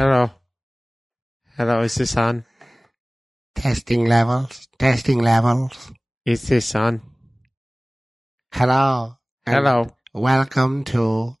Hello. Hello, is this on? Testing levels. Testing levels. Is this on? Hello. and Hello. Welcome to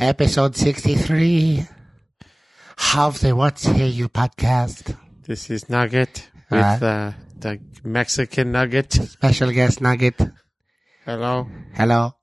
episode 63 of the What Say You podcast. This is Nugget with Alright. uh, the Mexican Nugget. Special guest Nugget. Hello. Hello.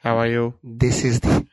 How are you? This is the.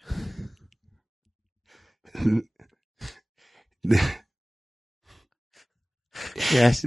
Yes.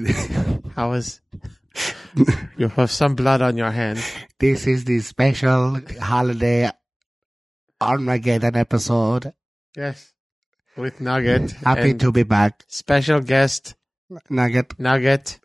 How is? You have some blood on your hand. this is the special holiday Armageddon episode. Yes. With Nugget. Happy and to be back. Special guest Nugget. Nugget.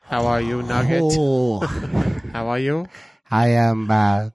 How are you, Nugget? Oh. How are you? I am uh,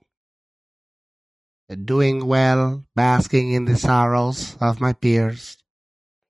doing well, basking in the sorrows of my peers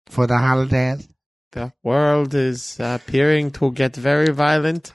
for the holidays. The world is appearing to get very violent.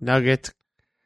Nugget,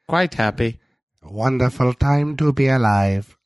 quite happy. Wonderful time to be alive.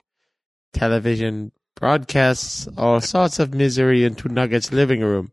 Television broadcasts all sorts of misery into Nugget's living room.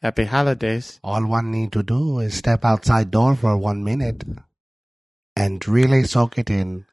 Happy holidays. All one need to do is step outside door for one minute and really soak it in.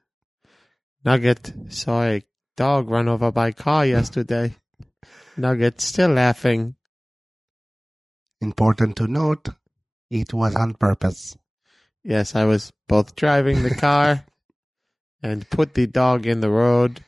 Nugget saw a dog run over by car yesterday. Nugget still laughing. Important to note, it was on purpose. Yes, I was both driving the car and put the dog in the road.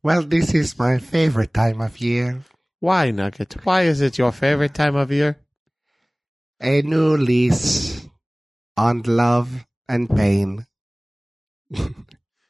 Well, this is my favorite time of year. Why, Nugget? Why is it your favorite time of year? A new lease on love and pain.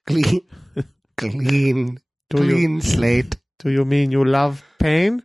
Clean, clean, Do you clean slate. do you mean you love pain?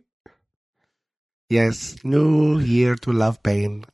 Yes, new year to love pain.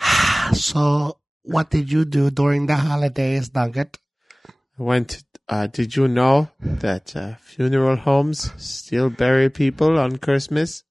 so, what did you do during the holidays, Nugget? I went. Uh, did you know that uh, funeral homes still bury people on Christmas?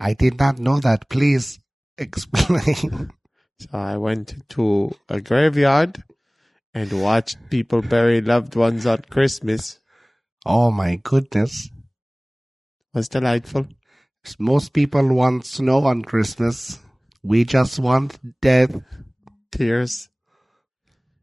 I did not know that. Please explain. So I went to a graveyard and watched people bury loved ones on Christmas. oh my goodness. It was delightful. Most people want snow on Christmas. We just want death. Tears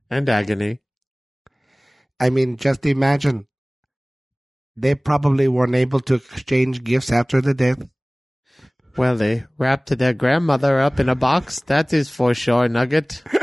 and agony. I mean, just imagine. They probably weren't able to exchange gifts after the death. Well, they wrapped their grandmother up in a box. That is for sure, Nugget. You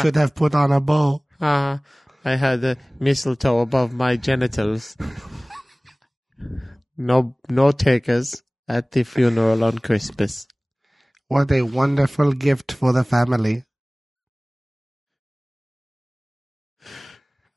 should have put on a bow. I had a mistletoe above my genitals. No, no takers at the funeral on Christmas. What a wonderful gift for the family.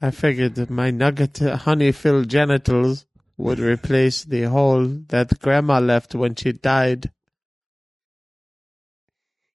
I figured that my nugget honey-filled genitals would replace the hole that Grandma left when she died.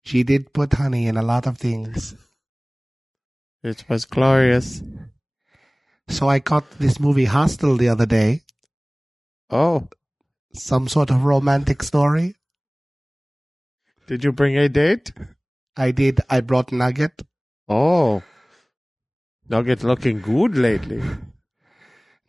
She did put honey in a lot of things. It was glorious. So I caught this movie Hostel the other day. Oh, Some sort of romantic story. did you bring a date? I did. I brought Nugget. Oh, Nugget looking good lately.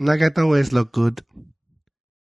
Nugget always look good.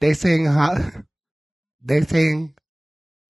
They sing, they sing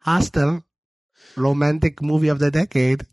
Hostel, romantic movie of the decade.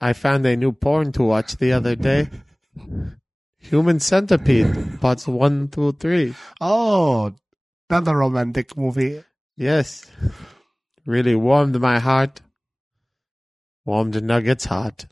I found a new porn to watch the other day. Human Centipede, parts one through three. Oh, another romantic movie. Yes, really warmed my heart. Warmed Nugget's heart.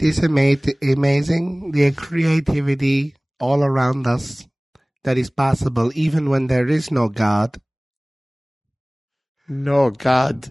This is ama- amazing, the creativity all around us that is possible even when there is no God. No God.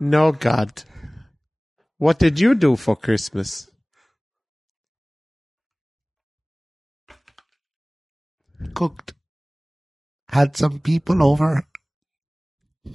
No God. What did you do for Christmas? Cooked. Had some people over.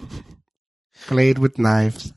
Played with knives.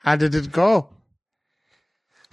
How did it go?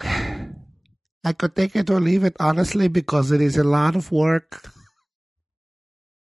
I could take it or leave it honestly because it is a lot of work.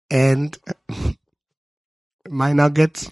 And my nuggets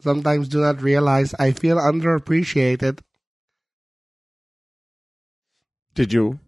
sometimes do not realize I feel underappreciated. Did you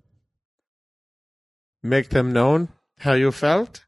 make them known how you felt?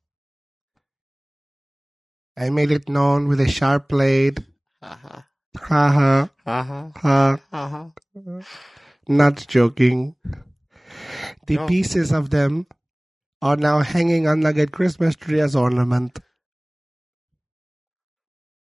I made it known with a sharp blade. Ha Ha ha ha ha ha. ha ha. Not joking. The No. pieces of them are now hanging on Nugget Christmas tree as ornament.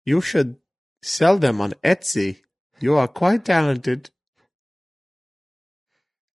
You should sell them on Etsy. You are quite talented.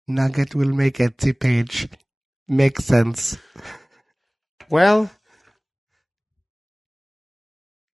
Nugget will make Etsy page. Makes sense. Well,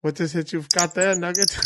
what is it you've got there, Nugget?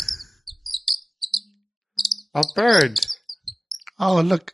A bird. Oh, look.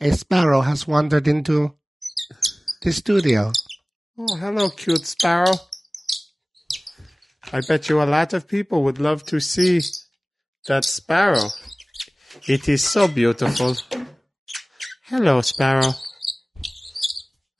A sparrow has wandered into the studio. Oh, hello, cute sparrow. I bet you a lot of people would love to see that sparrow. It is so beautiful. Hello, sparrow.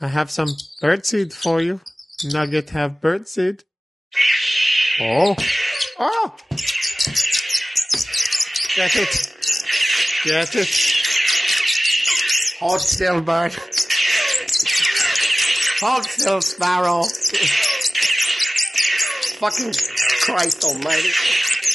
I have some birdseed for you. Nugget have birdseed. Oh. Oh! Get it. Get it. Hold still, bird. Hold still, sparrow. Fucking Christ almighty.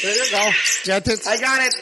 There you go. Get it. I got it.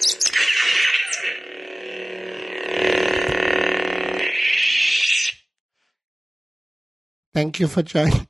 Thank you for joining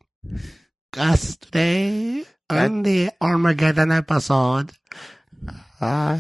us today on the Armageddon episode. Uh,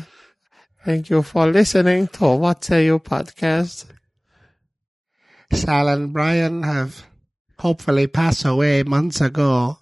thank you for listening to What Say You podcast. Sal and Brian have hopefully passed away months ago.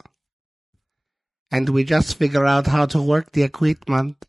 And we just figure out how to work the equipment.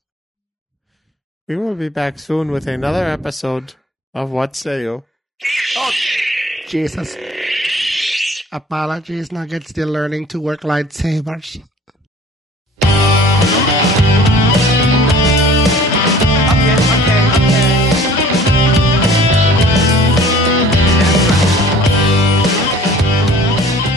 We will be back soon with another episode of What Say You. Oh, Jesus. Apologies, Nugget still learning to work lightsabers.